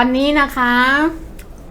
วันนี้นะคะ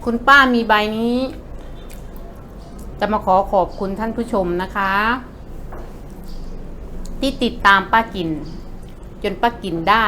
คุณป้ามีใบนี้ จะมาขอขอบคุณท่านผู้ชมนะคะ ที่ติดตามป้ากิน จนป้ากินได้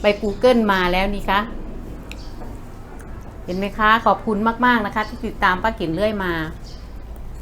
ไป Google มาแล้วนี่คะเห็นไหมคะ ขอบคุณมากๆนะคะ ที่ติดตามป้ากินเรื่อยมา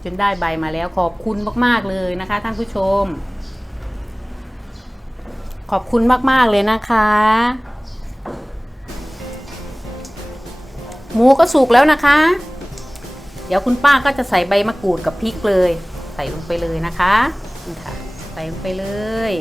จนได้ใบมาแล้วขอบคุณมาก ๆเลยนะคะ ท่านผู้ชม ขอบคุณมากๆเลยนะคะ หมูก็สุกแล้วนะคะ เดี๋ยวคุณป้าก็จะใส่ใบมะกรูดกับพริกเลย ใส่ลงไปเลยนะคะนี่ค่ะ ใส่ลงไปเลย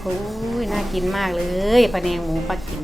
โอ้ยน่ากินมากเลยปลาแนงหมูป้ากิน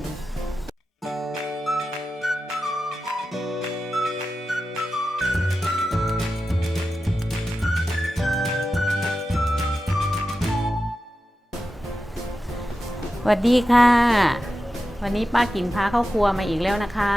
สวัสดีค่ะ วันนี้ป้ากินพาเข้าครัวมาอีกแล้วนะคะ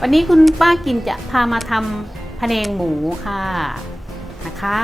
วันนี้คุณป้ากินจะพามาทำพะแนงหมูค่ะนะคะ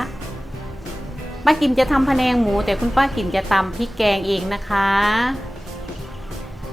ป้ากินจะทำพะแนงหมู แต่คุณป้ากินจะตำพริกแกงเองนะคะ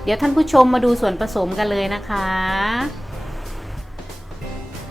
เดี๋ยวท่านผู้ชมมาดูส่วนผสมกันเลยนะคะ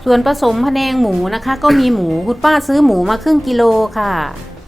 ส่วนผสมพะแนงหมูนะคะ ก็มีหมูคุณป้าซื้อหมูมาครึ่งกิโลค่ะ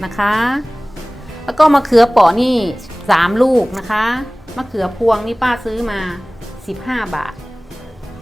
นะคะ แล้วก็มะเขือเปราะนี่สามลูกนะคะ มะเขือพวงนี่ป้าซื้อมา 15 บาท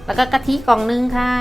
แล้วก็กะทิกล่องนึงค่ะ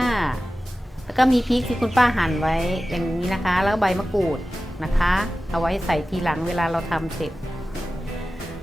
แล้วก็มีพริกที่คุณป้าหั่นไว้อย่างนี้นะคะ แล้วใบมะกรูดนะคะ เอาไว้ใส่ทีหลังเวลาเราทำเสร็จ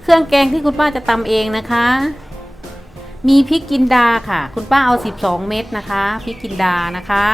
เครื่องแกงที่คุณป้าจะตำเองนะคะ มีพริกกินดาค่ะ คุณป้าเอา 12 เม็ดนะคะพริกกินดานะคะ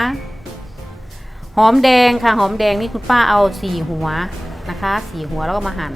หอมแดงค่ะหอมแดงนี่คุณป้าเอา4หัวนะคะสี่หัวแล้วก็มาหั่น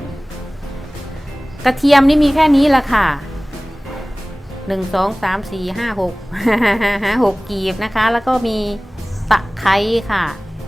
กระเทียมนี่มีแค่นี้ละค่ะหนึ่งสองสามสี่ห้าหกหกกีบนะคะ แล้วก็มีตะไคร้ค่ะ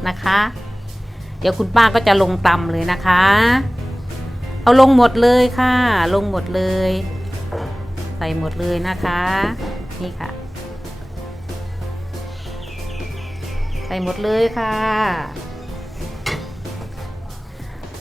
นะคะ เดี๋ยวคุณป้าก็จะลงตำเลยนะคะ เอาลงหมดเลยค่ะ ลงหมดเลย ใส่หมดเลยนะคะ นี่ค่ะ ใส่หมดเลยค่ะ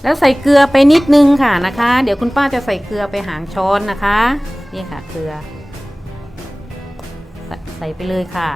แล้วใส่เกลือไปนิดนึงค่ะนะคะ เดี๋ยวคุณป้าจะใส่เกลือไปหางช้อนนะคะ นี่ค่ะเกลือ ใส่ไปเลยค่ะ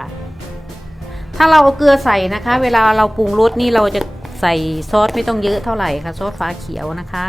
ถ้าเราเอาเกลือใส่นะคะ เวลาเราปรุงรสนี่เราจะใส่ซอสไม่ต้องเยอะเท่าไหร่ค่ะซอสฟ้าเขียวนะคะ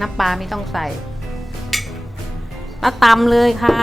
น้ำปลาไม่ต้องใส่แล้วตำเลยค่ะ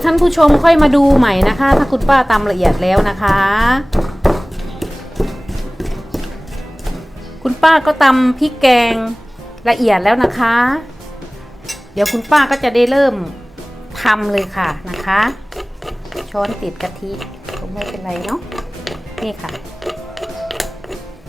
ยวท่านผู้ชมค่อยมาดูใหม่นะคะ ถ้าคุณป้าตำละเอียดแล้วนะคะ คุณป้าก็ตำพริกแกงละเอียดแล้วนะคะ เดี๋ยวคุณป้าก็จะได้เริ่มทำเลยค่ะนะคะ ช้อนติดกะทิก็ไม่เป็นไรเนาะนี่ค่ะ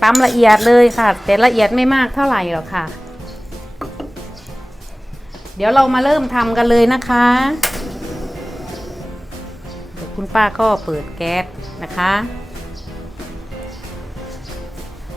ตำละเอียดเลยค่ะ แต่ละเอียดไม่มากเท่าไหร่หรอกค่ะ เดี๋ยวเรามาเริ่มทำกันเลยนะคะ คุณป้าก็เปิดแก๊สนะคะ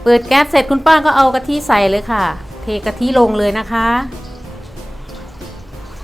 เปิดแก๊สเสร็จคุณป้าก็เอากะทิใส่เลยค่ะ เทกะทิลงเลยนะคะ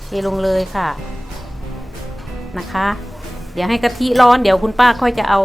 เทลงเลยค่ะนะคะ เดี๋ยวให้กะทิร้อนเดี๋ยวคุณป้าค่อยจะเอา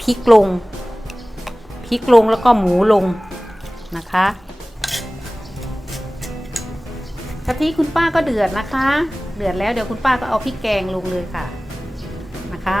พริกลงพริกลงแล้วก็หมูลงนะคะกะทิคุณป้าก็เดือดนะคะ เดือดแล้วเดี๋ยวคุณป้าก็เอาพริกแกงลงเลยค่ะ นะคะ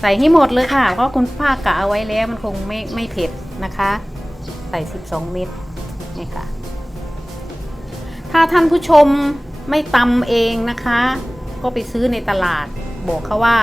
ใส่ให้หมดเลยค่ะ เพราะคุณป้ากะเอาไว้แล้วมันคงไม่ไม่เผ็ดนะคะ ใส่ 12 เม็ดนี่ค่ะ ถ้าท่านผู้ชมไม่ตำเองนะคะ ก็ไปซื้อในตลาด บอกเขาว่า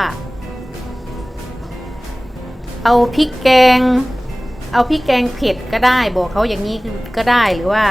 เอาพริกแกง เอาพริกแกงเผ็ดก็ได้ บอกเขาอย่างนี้ก็ได้หรือว่า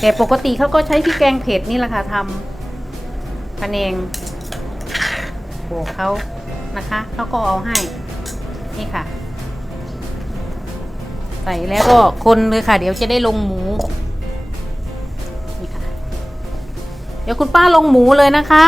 แต่ปกติเขาก็ใช้พริกแกงเผ็ดนี่แหละค่ะทำพะแนง บกเขานะคะเขาก็เอาให้นี่ค่ะ ใส่แล้วก็คนเลยค่ะ เดี๋ยวจะได้ลงหมูนี่ค่ะ เดี๋ยวคุณป้าลงหมูเลยนะคะ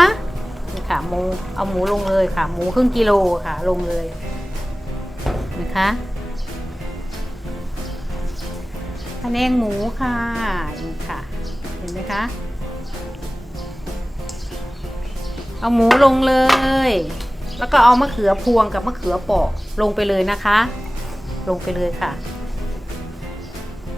นี่ค่ะหมูเอาหมูลงเลยค่ะ หมูครึ่งกิโลค่ะ ลงเลยนะคะพะแนงหมูค่ะนี่ค่ะ เห็นไหมคะ เอาหมูลงเลย แล้วก็เอามะเขือพวงกับมะเขือเปราะลงไปเลยนะคะ ลงไปเลยค่ะ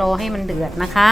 รอให้มันเดือดนะคะ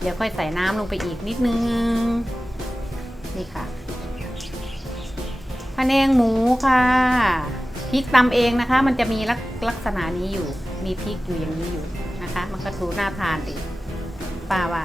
เดี๋ยวค่อยใส่น้ำลงไปอีกนิดนึง นี่ค่ะพะแนงหมูค่ะพริกตำเองนะคะ มันจะมีลักลักษณะนี้อยู่ มีพริกอยู่อย่างนี้อยู่นะคะ มันก็ดูน่าทานดีป้าว่า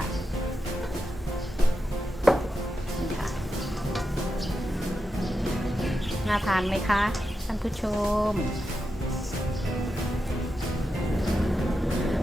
น่าทานไหมคะท่านผู้ชม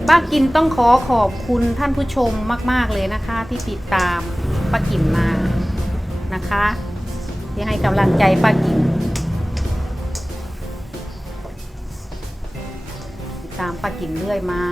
ป้ากินต้องขอขอบคุณท่านผู้ชมมาก ๆ เลยนะคะ ที่ติดตามป้ากินมานะคะ ที่ให้กำลังใจป้ากิน ติดตามป้ากินเรื่อยมา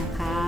นะคะ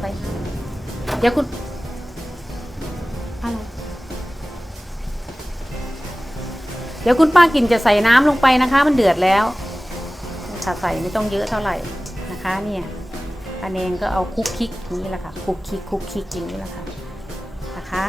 ไป เดี๋ยวคุณ อะไร เดี๋ยวคุณป้ากินจะใส่น้ำลงไปนะคะ มันเดือดแล้วค่ะใส่ไม่ต้องเยอะเท่าไหร่นะคะ เนี่ยปลาแนงก็เอาคุกคิกนี้แหละค่ะคุกคิกคุกคิกอย่างนี้แหละค่ะนะคะ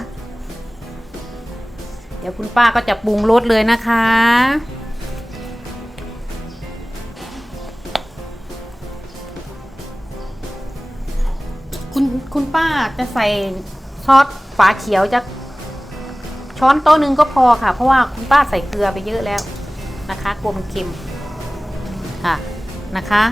เดี๋ยวคุณป้าก็จะปรุงรสเลยนะคะ คุณป้าจะใส่ซอสฝาเขียวจะช้อนโต๊ะหนึ่งก็พอค่ะ เพราะว่าคุณป้าใส่เกลือไปเยอะแล้วนะคะกลัวมันเค็มค่ะนะคะ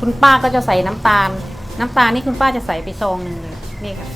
คุณป้าก็จะใส่น้ำตาล น้ำตาลนี่คุณป้าจะใส่ไปซองหนึ่งเลยนี่ค่ะ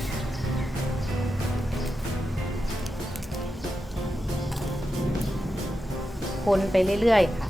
คนไปเรื่อยๆค่ะ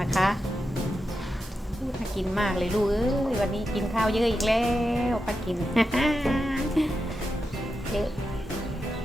นะคะ กินมากเลยลูกเอ้ยวันนี้กินข้าวเยอะอีกแล้วป้ากินเยอะ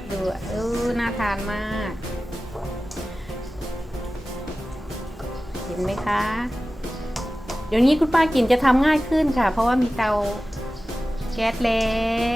ดูเออน่าทานมาก เห็นไหมคะ เดี๋ยวนี้คุณป้ากินจะทำง่ายขึ้นค่ะ เพราะว่ามีเตาแก๊สแล้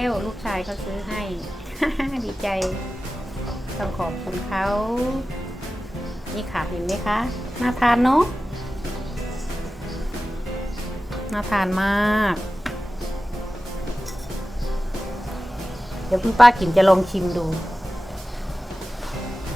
วลูกชายเขาซื้อให้ ดีใจ ต้องขอบคุณเขานี่ค่ะเห็นไหมคะ น่าทานเนาะ น่าทานมาก เดี๋ยวคุณป้ากินจะลองชิมดู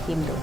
ชิมดู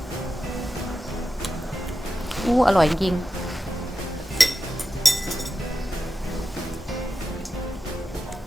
อู้อร่อยจริง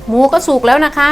หมูก็สุกแล้วนะคะ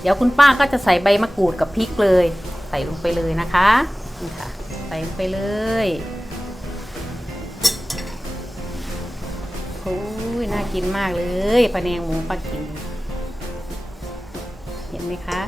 เดี๋ยวคุณป้าก็จะใส่ใบมะกรูดกับพริกเลย ใส่ลงไปเลยนะคะนี่ค่ะ ใส่ลงไปเลยโอ้ กินมากเลยปลาแนงหมูป้ากิน เห็นไหมคะ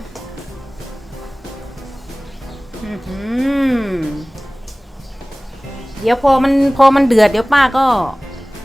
เดี๋ยวพอมันพอมันเดือดเดี๋ยวป้าก็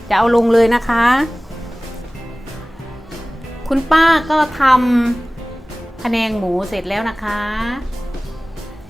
จะเอาลงเลยนะคะ คุณป้าก็ทำพะแนงหมูเสร็จแล้วนะคะ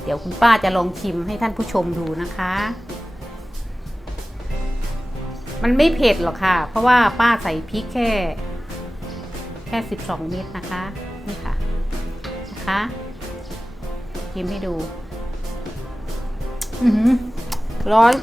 เดี๋ยวคุณป้าจะลองชิมให้ท่านผู้ชมดูนะคะ มันไม่เผ็ดหรอกค่ะ เพราะว่าป้าใส่พริกแค่ แค่ 12 เม็ดนะคะ นี่ค่ะ นะคะชิมให้ดูอือหือร้อน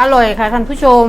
อร่อยค่ะท่านผู้ชม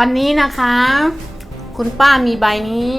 วันนี้นะคะ คุณป้ามีใบนี้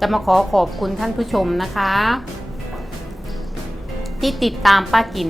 จะมาขอขอบคุณท่านผู้ชมนะคะ ที่ติดตามป้ากิน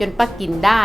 จนป้ากินได้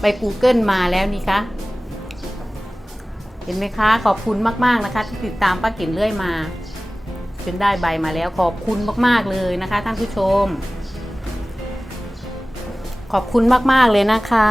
ไป Google มาแล้วนี่คะเห็นไหมคะ ขอบคุณมาก ๆ นะคะ ที่ติดตามป้ากินเรื่อยมา จนได้ใบมาแล้วขอบคุณมาก ๆ เลยนะคะ ท่านผู้ชม ขอบคุณมาก ๆ เลยนะคะ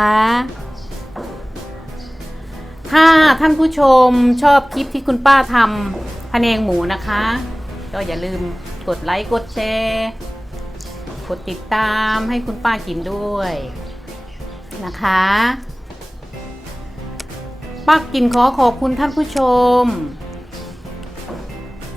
ถ้าท่านผู้ชมชอบคลิปที่คุณป้าทำพะแนงหมูนะคะ ก็อย่าลืมกดไลค์กดแชร์กดติดตามให้คุณป้ากินด้วยนะคะ ป้ากินขอขอบคุณท่านผู้ชม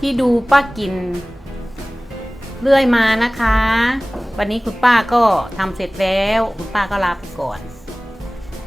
ที่ดูป้ากินเรื่อยมานะคะ วันนี้คุณป้าก็ทำเสร็จแล้ว คุณป้าก็ลาไปก่อน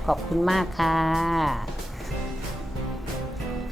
ขอบคุณมากค่ะ